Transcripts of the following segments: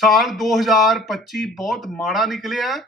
ਸਾਲ 2025 ਬਹੁਤ ਮਾੜਾ ਨਿਕਲਿਆ ਹੈ।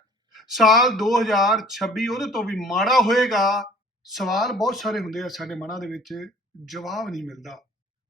ਸਾਲ 2026 ਉਹਦੇ ਤੋਂ ਵੀ ਮਾੜਾ ਹੋਏਗਾ। ਸਵਾਲ ਬਹੁਤ ਸਾਰੇ ਹੁੰਦੇ ਆ ਸਾਡੇ ਮਨਾਂ ਦੇ ਵਿੱਚ, ਜਵਾਬ ਨਹੀਂ ਮਿਲਦਾ।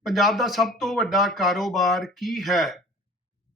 ਪੰਜਾਬ ਦਾ ਸਭ ਤੋਂ ਵੱਡਾ ਕਾਰੋਬਾਰ ਕੀ ਹੈ?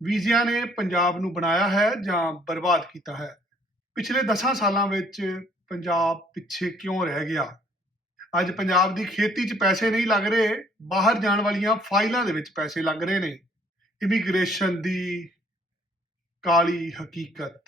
ਵੀਜ਼ਿਆਂ ਨੇ ਪੰਜਾਬ ਨੂੰ ਬਣਾਇਆ ਹੈ ਜਾਂ ਬਰਬਾਦ ਕੀਤਾ ਹੈ? ਪਿਛਲੇ 10 ਸਾਲਾਂ ਵਿੱਚ ਪੰਜਾਬ ਪਿੱਛੇ ਕਿਉਂ ਰਹਿ ਗਿਆ? ਅੱਜ ਪੰਜਾਬ ਦੀ ਖੇਤੀ 'ਚ ਪੈਸੇ ਨਹੀਂ ਲੱਗ ਰਹੇ, ਬਾਹਰ ਜਾਣ ਵਾਲੀਆਂ ਫਾਈਲਾਂ ਦੇ ਵਿੱਚ ਪੈਸੇ ਲੱਗ ਰਹੇ ਨੇ। ਇਮੀਗ੍ਰੇਸ਼ਨ ਦੀ ਕਾਲੀ ਹਕੀਕਤ।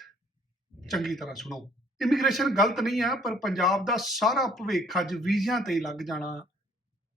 ਚੰਗੀ ਤਰ੍ਹਾਂ ਸੁਣੋ। ਇਮੀਗ੍ਰੇਸ਼ਨ ਗਲਤ ਨਹੀਂ ਹੈ, ਪਰ ਪੰਜਾਬ ਦਾ ਸਾਰਾ ਭਵਿੱਖ ਅੱਜ ਵੀਜ਼ਿਆਂ ਤੇ ਲੱਗ ਜਾਣਾ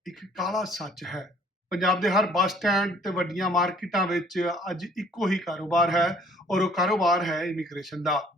ਇੱਕ ਕਾਲਾ ਸੱਚ ਹੈ। ਪੰਜਾਬ ਦੇ ਹਰ ਬੱਸ ਸਟੈਂਡ ਤੇ ਵੱਡੀਆਂ ਮਾਰਕੀਟਾਂ ਵਿੱਚ ਅੱਜ ਇੱਕੋ ਹੀ ਕਾਰੋਬਾਰ ਹੈ ਔਰ ਉਹ ਕਾਰੋਬਾਰ ਹੈ ਇਮੀਗ੍ਰੇਸ਼ਨ ਦਾ।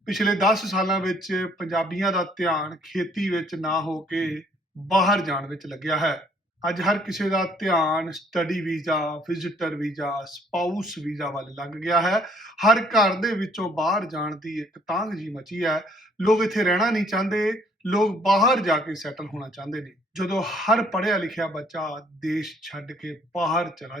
ਪਿਛਲੇ 10 ਸਾਲਾਂ ਵਿੱਚ ਪੰਜਾਬੀਆਂ ਦਾ ਧਿਆਨ ਖੇਤੀ ਵਿੱਚ ਨਾ ਹੋ ਕੇ ਬਾਹਰ ਜਾਣ ਵਿੱਚ ਲੱਗਿਆ ਹੈ। ਅੱਜ ਹਰ ਕਿਸੇ ਦਾ ਧਿਆਨ study visa visitor visa spouse visa ਵੱਲ ਲੱਗ ਗਿਆ ਹੈ। ਹਰ ਘਰ ਦੇ ਵਿੱਚੋਂ ਬਾਹਰ ਜਾਣ ਦੀ ਇੱਕ ਤਾਂਘ ਜੀ ਮਚੀ ਹੈ। ਲੋਕ ਇੱਥੇ ਰਹਿਣਾ ਨਹੀਂ ਚਾਹੁੰਦੇ, ਲੋਕ ਬਾਹਰ ਜਾ ਕੇ ਸੈਟਲ ਹੋਣਾ ਚਾਹੁੰਦੇ ਨੇ। ਜਦੋਂ ਹਰ ਪੜ੍ਹਿਆ ਲਿਖਿਆ ਬੱਚਾ ਦੇਸ਼ ਛੱਡ ਕੇ ਬਾਹਰ ਚਲਾ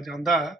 ਜਾਂਦਾ ਹੈ,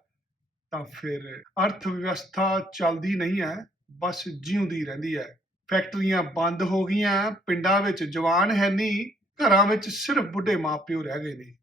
ਤਾਂ ਫਿਰ ਅਰਥ ਵਿਵਸਥਾ ਚੱਲਦੀ ਨਹੀਂ ਹੈ, ਬਸ ਜਿਉਂਦੀ ਰਹਿੰਦੀ ਹੈ। ਫੈਕਟਰੀਆਂ ਬੰਦ ਹੋ ਗਈਆਂ, ਪਿੰਡਾਂ ਵਿੱਚ ਜਵਾਨ ਹੈ ਨਹੀਂ, ਘਰਾਂ ਵਿੱਚ ਸਿਰਫ ਬੁੱਢੇ ਮਾਪਿਓ ਰਹਿ ਗਏ ਨੇ।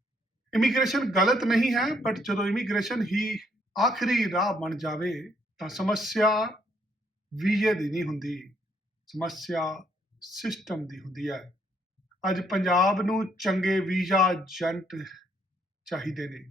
ਇਮੀਗ੍ਰੇਸ਼ਨ ਗਲਤ ਨਹੀਂ ਹੈ ਬਟ ਜਦੋਂ ਇਮੀਗ੍ਰੇਸ਼ਨ ਹੀ ਆਖਰੀ ਰਾਹ ਬਣ ਜਾਵੇ, ਤਾਂ ਸਮੱਸਿਆ ਵੀਜ਼ੇ ਦੀ ਨਹੀਂ ਹੁੰਦੀ, ਸਮੱਸਿਆ ਸਿਸਟਮ ਦੀ ਹੁੰਦੀ ਹੈ। ਅੱਜ ਪੰਜਾਬ ਨੂੰ ਚੰਗੇ ਵੀਜ਼ਾ ਏਜੰਟ ਚਾਹੀਦੇ ਨੇ।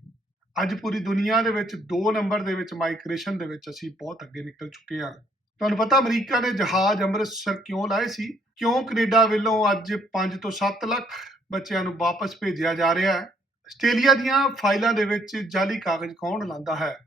ਅੱਜ ਪੂਰੀ ਦੁਨੀਆ ਦੇ ਵਿੱਚ 2 ਨੰਬਰ ਦੇ ਵਿੱਚ ਮਾਈਗ੍ਰੇਸ਼ਨ ਦੇ ਵਿੱਚ ਅਸੀਂ ਬਹੁਤ ਅੱਗੇ ਨਿਕਲ ਚੁੱਕੇ ਹਾਂ। ਤੁਹਾਨੂੰ ਪਤਾ ਅਮਰੀਕਾ ਨੇ ਜਹਾਜ਼ ਅੰਮ੍ਰਿਤਸਰ ਕਿਉਂ ਲਾਏ ਸੀ? ਕਿਉਂ ਕੈਨੇਡਾ ਵੱਲੋਂ ਅੱਜ 5 ਤੋਂ 7 ਲੱਖ ਬੱਚਿਆਂ ਨੂੰ ਵਾਪਸ ਭੇਜਿਆ ਜਾ ਰਿਹਾ ਹੈ? ਆਸਟ੍ਰੇਲੀਆ ਦੀਆਂ ਫਾਈਲਾਂ ਦੇ ਵਿੱਚ ਜਾਲੀ ਕਾਗਜ਼ ਕੌਣ ਲਾਂਦਾ ਹੈ?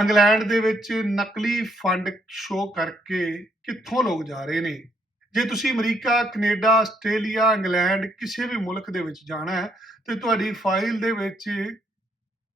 ਇੰਗਲੈਂਡ ਦੇ ਵਿੱਚ ਨਕਲੀ ਫੰਡ ਸ਼ੋ ਕਰਕੇ ਕਿੱਥੋਂ ਲੋਕ ਜਾ ਰਹੇ ਨੇ? ਜੇ ਤੁਸੀਂ ਅਮਰੀਕਾ, ਕੈਨੇਡਾ, ਆਸਟ੍ਰੇਲੀਆ, ਇੰਗਲੈਂਡ ਕਿਸੇ ਵੀ ਮੁਲਕ ਦੇ ਵਿੱਚ ਜਾਣਾ ਹੈ, ਤੇ ਤੁਹਾਡੀ ਫਾਈਲ ਦੇ ਵਿੱਚ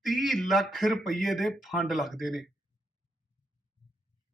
30 ਲੱਖ ਰੁਪਏ ਦੇ ਫੰਡ ਲੱਗਦੇ ਨੇ।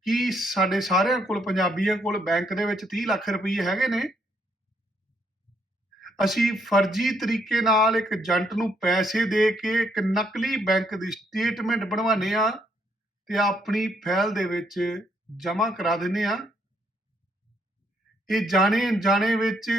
ਕੀ ਸਾਡੇ ਸਾਰਿਆਂ ਕੋਲ, ਪੰਜਾਬੀਆਂ ਕੋਲ ਬੈਂਕ ਦੇ ਵਿੱਚ 30 ਲੱਖ ਰੁਪਏ ਹੈਗੇ ਨੇ? ਅਸੀਂ ਫਰਜ਼ੀ ਤਰੀਕੇ ਨਾਲ ਇੱਕ ਏਜੰਟ ਨੂੰ ਪੈਸੇ ਦੇ ਕੇ ਇੱਕ ਨਕਲੀ ਬੈਂਕ ਦੀ ਸਟੇਟਮੈਂਟ ਬਣਵਾਉਂਦੇ ਆ ਤੇ ਆਪਣੀ ਫਾਈਲ ਦੇ ਵਿੱਚ ਜਮ੍ਹਾਂ ਕਰਾ ਦਿੰਦੇ ਆ ਇਹ ਜਾਣੇ ਜਾਣੇ ਵਿੱਚ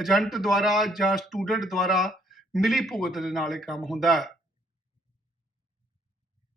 ਏਜੰਟ ਦੁਆਰਾ ਜਾਂ ਸਟੂਡੈਂਟ ਦੁਆਰਾ ਮਿਲੀ ਭੁਗਤ ਦੇ ਨਾਲ ਇਹ ਕੰਮ ਹੁੰਦਾ ਹੈ।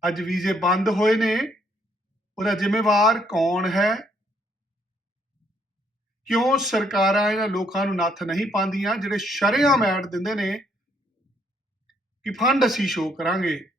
ਅੱਜ ਵੀਜ਼ੇ ਬੰਦ ਹੋਏ ਨੇ। ਉਹਦਾ ਜ਼ਿੰਮੇਵਾਰ ਕੌਣ ਹੈ? ਕਿਉਂ ਸਰਕਾਰਾਂ ਇਹਨਾਂ ਲੋਕਾਂ ਨੂੰ ਨੱਥ ਨਹੀਂ ਪਾਉਂਦੀਆਂ, ਜਿਹੜੇ ਸ਼ਰੇਆਮ ਐਡ ਦਿੰਦੇ ਨੇ ਕਿ ਫੰਡ ਅਸੀਂ ਸ਼ੋ ਕਰਾਂਗੇ।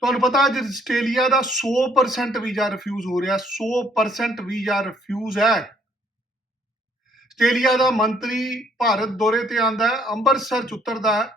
ਤੁਹਾਨੂੰ ਪਤਾ ਅੱਜ ਆਸਟ੍ਰੇਲੀਆ ਦਾ 100% ਵੀਜ਼ਾ ਰਿਫਿਊਜ਼ ਹੋ ਰਿਹਾ 100% ਵੀਜ਼ਾ ਰਿਫਿਊਜ਼ ਹੈ। ਆਸਟ੍ਰੇਲੀਆ ਦਾ ਮੰਤਰੀ ਭਾਰਤ ਦੌਰੇ ਤੇ ਆਂਦਾ ਹੈ, ਅੰਮ੍ਰਿਤਸਰ ਚ ਉਤਰਦਾ ਹੈ।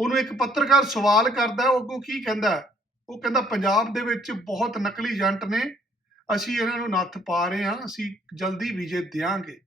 ਉਹਨੂੰ ਇੱਕ ਪੱਤਰਕਾਰ ਸਵਾਲ ਕਰਦਾ ਉਹ ਅੱਗੋਂ ਕੀ ਕਹਿੰਦਾ ਉਹ ਕਹਿੰਦਾ, ਪੰਜਾਬ ਦੇ ਵਿੱਚ ਬਹੁਤ ਨਕਲੀ ਏਜੰਟ ਨੇ ਅਸੀਂ ਇਹਨਾਂ ਨੂੰ ਨੱਥ ਪਾ ਰਹੇ ਹਾਂ, ਅਸੀਂ ਜਲਦੀ ਵੀਜ਼ੇ ਦਿਆਂਗੇ।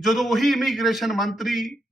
ਜਦੋਂ ਉਹੀ ਇਮੀਗ੍ਰੇਸ਼ਨ ਮੰਤਰੀ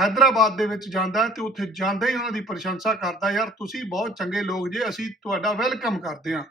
ਹੈਦਰਾਬਾਦ ਦੇ ਵਿੱਚ ਜਾਂਦਾ ਤੇ ਉੱਥੇ ਜਾਂਦਾ ਹੀ ਉਹਨਾਂ ਦੀ ਪ੍ਰਸ਼ੰਸਾ ਕਰਦਾ, ਯਾਰ ਤੁਸੀਂ ਬਹੁਤ ਚੰਗੇ ਲੋਕ ਜੇ, ਅਸੀਂ ਤੁਹਾਡਾ ਵੈਲਕਮ ਕਰਦੇ ਹਾਂ।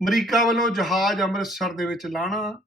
ਅਮਰੀਕਾ ਵੱਲੋਂ ਜਹਾਜ਼ ਅੰਮ੍ਰਿਤਸਰ ਦੇ ਵਿੱਚ ਲਾਣਾ,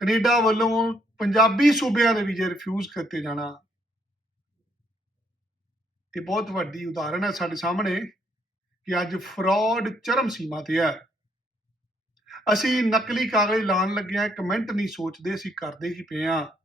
ਕੈਨੇਡਾ ਵੱਲੋਂ ਪੰਜਾਬੀ ਸੂਬਿਆਂ ਦੇ ਵੀਜ਼ੇ ਰਿਫਿਊਜ਼ ਕੀਤੇ ਜਾਣਾ। ਇਹ ਬਹੁਤ ਵੱਡੀ ਉਦਾਹਰਣ ਹੈ ਸਾਡੇ ਸਾਹਮਣੇ। ਕਿ ਅੱਜ ਫਰਾਡ ਚਰਮ ਸੀਮਾ ਤੇ ਹੈ। ਅਸੀਂ ਨਕਲੀ ਕਾਗਜ਼ ਲਾਉਣ ਲੱਗਿਆ ਕਮੈਂਟ ਨਹੀਂ ਸੋਚਦੇ, ਅਸੀਂ ਕਰਦੇ ਹੀ ਪਏ ਆ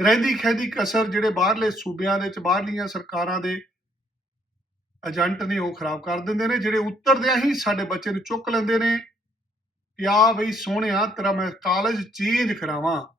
ਰਹਿੰਦੀ ਖੈਦੀ ਕਸਰ ਜਿਹੜੇ ਬਾਹਰਲੇ ਸੂਬਿਆਂ ਦੇ ਵਿੱਚ, ਬਾਹਰਲੀਆਂ ਸਰਕਾਰਾਂ ਦੇ ਏਜੰਟ ਨੇ ਉਹ ਖਰਾਬ ਕਰ ਦਿੰਦੇ ਨੇ, ਜਿਹੜੇ ਉਤਰਦਿਆਂ ਹੀ ਸਾਡੇ ਬੱਚੇ ਨੂੰ ਚੁੱਕ ਲੈਂਦੇ ਨੇ ਕਿ ਆ ਬਈ ਸੋਹਣਿਆ, ਤੇਰਾ ਮੈਂ ਕਾਲਜ ਚੇਂਜ ਕਰਾਵਾਂ।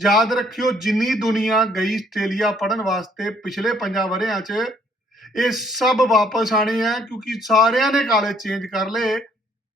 ਯਾਦ ਰੱਖਿਓ, ਜਿੰਨੀ ਦੁਨੀਆ ਗਈ ਆਸਟ੍ਰੇਲੀਆ ਪੜਨ ਵਾਸਤੇ ਪਿਛਲੇ ਪੰਜਾਂ ਵਰਿਆਂ 'ਚ ਇਹ ਸਭ ਵਾਪਸ ਆਣੇ ਹੈ ਕਿਉਂਕਿ ਸਾਰਿਆਂ ਨੇ ਕਾਲਜ ਚੇਂਜ ਕਰ ਲਏ।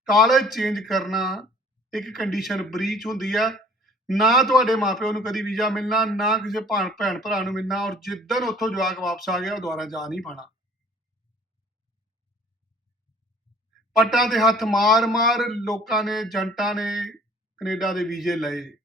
ਕਾਲਜ ਚੇਂਜ ਕਰਨਾ ਇੱਕ ਕੰਡੀਸ਼ਨ ਬਰੀਚ ਹੁੰਦੀ ਹੈ ਨਾ ਤੁਹਾਡੇ ਮਾਪਿਓ ਨੂੰ ਕਦੀ ਵੀਜ਼ਾ ਮਿਲਣਾ, ਨਾ ਕਿਸੇ ਭੈਣ ਭੈਣ ਭਰਾ ਨੂੰ ਮਿਲਣਾ ਔਰ ਜਿੱਦਣ ਉੱਥੋਂ ਜਵਾਕ ਵਾਪਸ ਆ ਗਿਆ, ਉਹ ਦੁਬਾਰਾ ਜਾ ਨਹੀਂ ਪਾਣਾ। ਪੱਟਾਂ ਤੇ ਹੱਥ ਮਾਰ-ਮਾਰ ਲੋਕਾਂ ਨੇ, ਜੰਟਾਂ ਨੇ ਕੈਨੇਡਾ ਦੇ ਵੀਜ਼ੇ ਲਏ।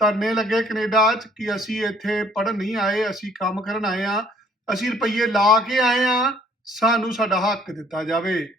ਧਰਨੇ ਲੱਗੇ ਕੈਨੇਡਾ 'ਚ ਕਿ ਅਸੀਂ ਇੱਥੇ ਪੜ੍ਹਨ ਨਹੀਂ ਆਏ, ਅਸੀਂ ਕੰਮ ਕਰਨ ਆਏ ਆ। ਅਸੀਂ ਰੁਪਈਏ ਲਾ ਕੇ ਆਏ ਆ ਸਾਨੂੰ ਸਾਡਾ ਹੱਕ ਦਿੱਤਾ ਜਾਵੇ।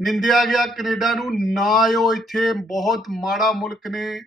ਨਿੰਦਿਆ ਗਿਆ ਕੈਨੇਡਾ ਨੂੰ, ਨਾ ਆਇਓ ਇੱਥੇ, ਬਹੁਤ ਮਾੜਾ ਮੁਲਕ ਨੇ।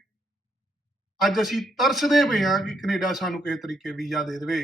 ਅੱਜ ਅਸੀਂ ਤਰਸਦੇ ਪਏ ਹਾਂ ਕਿ ਕੈਨੇਡਾ ਸਾਨੂੰ ਕਿਸੇ ਤਰੀਕੇ ਵੀਜ਼ਾ ਦੇ ਦੇਵੇ।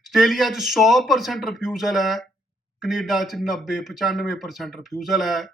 ਆਸਟ੍ਰੇਲੀਆ 'ਚ 100% ਰਿਫਿਊਜ਼ਲ ਹੈ, ਕੈਨੇਡਾ 'ਚ 90 95% ਰਿਫਿਊਜ਼ਲ ਹੈ।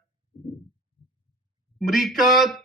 ਅਮਰੀਕਾ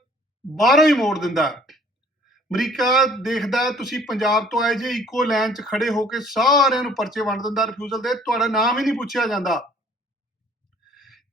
ਬਾਹਰੋਂ ਹੀ ਮੋੜ ਦਿੰਦਾ। ਅਮਰੀਕਾ ਦੇਖਦਾ ਤੁਸੀਂ ਪੰਜਾਬ ਤੋਂ ਆਏ ਜੇ ਇੱਕੋ ਲਾਈਨ 'ਚ ਖੜੇ ਹੋ ਕੇ ਸਾਰਿਆਂ ਨੂੰ ਪਰਚੇ ਵੰਡ ਦਿੰਦਾ ਰਿਫਿਊਜ਼ਲ ਦੇ, ਤੁਹਾਡਾ ਨਾਮ ਹੀ ਨਹੀਂ ਪੁੱਛਿਆ ਜਾਂਦਾ।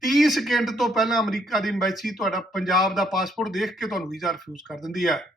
30 ਸਕਿੰਟ ਤੋਂ ਪਹਿਲਾਂ ਅਮਰੀਕਾ ਦੀ ਐਮਬੈਸੀ ਤੁਹਾਡਾ ਪੰਜਾਬ ਦਾ ਪਾਸਪੋਰਟ ਦੇਖ ਕੇ ਤੁਹਾਨੂੰ ਵੀਜ਼ਾ ਰਿਫਿਊਜ਼ ਕਰ ਦਿੰਦੀ ਹੈ।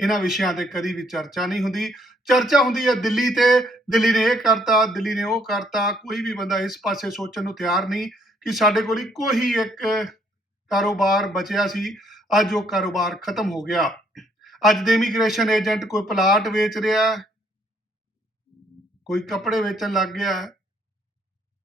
ਇਹਨਾਂ ਵਿਸ਼ਿਆਂ ਤੇ ਕਦੀ ਵੀ ਚਰਚਾ ਨਹੀਂ ਹੁੰਦੀ। ਚਰਚਾ ਹੁੰਦੀ ਹੈ ਦਿੱਲੀ ਤੇ, ਦਿੱਲੀ ਨੇ ਇਹ ਕਰਤਾ, ਦਿੱਲੀ ਨੇ ਉਹ ਕਰਤਾ, ਕੋਈ ਵੀ ਬੰਦਾ ਇਸ ਪਾਸੇ ਸੋਚਣ ਨੂੰ ਤਿਆਰ ਨਹੀਂ ਕਿ ਸਾਡੇ ਕੋਲ ਇੱਕੋ ਹੀ ਇੱਕ ਕਾਰੋਬਾਰ ਬਚਿਆ ਸੀ, ਅੱਜ ਉਹ ਕਾਰੋਬਾਰ ਖਤਮ ਹੋ ਗਿਆ। ਅੱਜ ਦੇ ਇਮੀਗ੍ਰੇਸ਼ਨ ਏਜੰਟ ਕੋਈ ਪਲਾਟ ਵੇਚ ਰਿਹਾ ਕੋਈ ਕੱਪੜੇ ਵੇਚਣ ਲੱਗ ਗਿਆ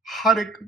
ਹਰ ਇੱਕ,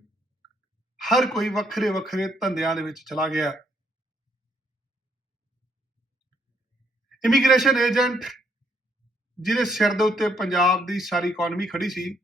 ਹਰ ਕੋਈ ਵੱਖਰੇ ਵੱਖਰੇ ਧੰਦਿਆਂ ਦੇ ਵਿੱਚ ਚਲਾ ਗਿਆ ਇਮੀਗ੍ਰੇਸ਼ਨ ਏਜੰਟ ਜਿਹਦੇ ਸਿਰ ਦੇ ਉੱਤੇ ਪੰਜਾਬ ਦੀ ਸਾਰੀ ਇਕਨੋਮੀ ਖੜੀ ਸੀ,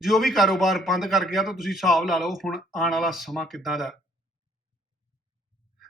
ਜੋ ਵੀ ਕਾਰੋਬਾਰ ਬੰਦ ਕਰ ਗਿਆ ਤਾਂ ਤੁਸੀਂ ਹਿਸਾਬ ਲਾ ਲਓ ਹੁਣ ਆਉਣ ਵਾਲਾ ਸਮਾਂ ਕਿੱਦਾਂ ਦਾ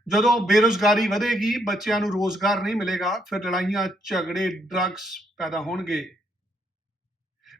ਜਦੋਂ ਬੇਰੋਜ਼ਗਾਰੀ ਵਧੇਗੀ, ਬੱਚਿਆਂ ਨੂੰ ਰੋਜ਼ਗਾਰ ਨਹੀਂ ਮਿਲੇਗਾ, ਫਿਰ ਲੜਾਈਆਂ, ਝਗੜੇ ਡਰੱਗਸ ਪੈਦਾ ਹੋਣਗੇ।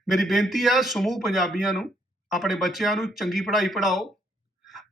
ਮੇਰੀ ਬੇਨਤੀ ਹੈ, ਸਮੂਹ ਪੰਜਾਬੀਆਂ ਨੂੰ, ਆਪਣੇ ਬੱਚਿਆਂ ਨੂੰ ਚੰਗੀ ਪੜ੍ਹਾਈ ਪੜਾਓ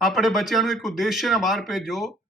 ਆਪਣੇ ਬੱਚਿਆਂ ਨੂੰ ਇੱਕ ਉਦੇਸ਼ ਨਾਲ ਬਾਹਰ ਭੇਜੋ,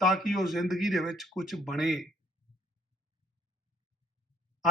ਤਾਂ ਕਿ ਉਹ ਜ਼ਿੰਦਗੀ ਦੇ ਵਿੱਚ ਕੁਝ ਬਣੇ।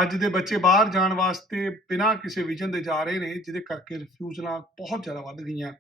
ਅੱਜ ਦੇ ਬੱਚੇ ਬਾਹਰ ਜਾਣ ਵਾਸਤੇ ਬਿਨਾਂ ਕਿਸੇ ਵਿਜ਼ਨ ਦੇ ਜਾ ਰਹੇ ਨੇ, ਜਿਹਦੇ ਕਰਕੇ ਰਿਫਿਊਜ਼ਲਾਂ ਬਹੁਤ ਜ਼ਿਆਦਾ ਵੱਧ ਗਈਆਂ।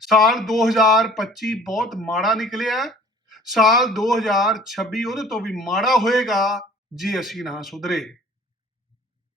ਸਾਲ 2025 ਬਹੁਤ ਮਾੜਾ ਨਿਕਲਿਆ। ਸਾਲ 2026 ਉਹਦੇ ਤੋਂ ਵੀ ਮਾੜਾ ਹੋਏਗਾ ਜੇ ਅਸੀਂ ਨਾ ਸੁਧਰੇ।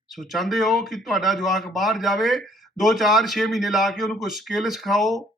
ਸੋ ਚਾਹੁੰਦੇ ਹੋ ਕਿ ਤੁਹਾਡਾ ਜਵਾਕ ਬਾਹਰ ਜਾਵੇ 2 4 6 ਮਹੀਨੇ ਲਾ ਕੇ ਉਹਨੂੰ ਕੋਈ ਸਕਿੱਲ ਸਿਖਾਓ,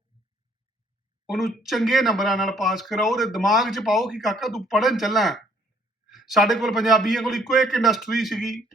ਉਹਨੂੰ ਚੰਗੇ ਨੰਬਰਾਂ ਨਾਲ ਪਾਸ ਕਰਾਓ, ਉਹਦੇ ਦਿਮਾਗ 'ਚ ਪਾਓ ਕਿ ਕਾਕਾ ਤੂੰ ਪੜਨ ਚੱਲਾਂ ਸਾਡੇ ਕੋਲ ਪੰਜਾਬੀਆਂ ਕੋਲ ਇੱਕੋ ਇੱਕ ਇੰਡਸਟਰੀ ਸੀਗੀ।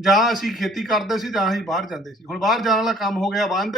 ਜਾਂ ਅਸੀਂ ਖੇਤੀ ਕਰਦੇ ਸੀ ਜਾਂ ਅਸੀਂ ਬਾਹਰ ਜਾਂਦੇ ਸੀ। ਹੁਣ ਬਾਹਰ ਜਾਣ ਵਾਲਾ ਕੰਮ ਹੋ ਗਿਆ ਬੰਦ।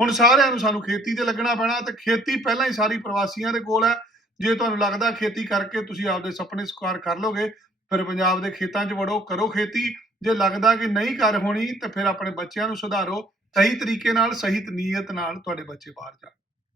ਹੁਣ ਸਾਰਿਆਂ ਨੂੰ ਸਾਨੂੰ ਖੇਤੀ ਤੇ ਲੱਗਣਾ ਪੈਣਾ ਤੇ ਖੇਤੀ ਪਹਿਲਾਂ ਹੀ ਸਾਰੀ ਪ੍ਰਵਾਸੀਆਂ ਦੇ ਕੋਲ ਹੈ। ਜੇ ਤੁਹਾਨੂੰ ਲੱਗਦਾ ਖੇਤੀ ਕਰਕੇ ਤੁਸੀਂ ਆਪਦੇ ਸੁਪਨੇ ਸਾਕਾਰ ਕਰ ਲੋਗੇ, ਫਿਰ ਪੰਜਾਬ ਦੇ ਖੇਤਾਂ 'ਚ ਵੜੋ, ਕਰੋ ਖੇਤੀ। ਜੇ ਲੱਗਦਾ ਕਿ ਨਹੀਂ ਕਰ ਹੋਣੀ, ਤਾਂ ਫਿਰ ਆਪਣੇ ਬੱਚਿਆਂ ਨੂੰ ਸੁਧਾਰੋ। ਸਹੀ ਤਰੀਕੇ ਨਾਲ, ਸਹੀ ਨੀਅਤ ਨਾਲ ਤੁਹਾਡੇ ਬੱਚੇ ਬਾਹਰ ਜਾਣ।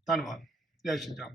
ਧੰਨਵਾਦ। ਜੈ ਸ਼੍ਰੀ ਰਾਮ।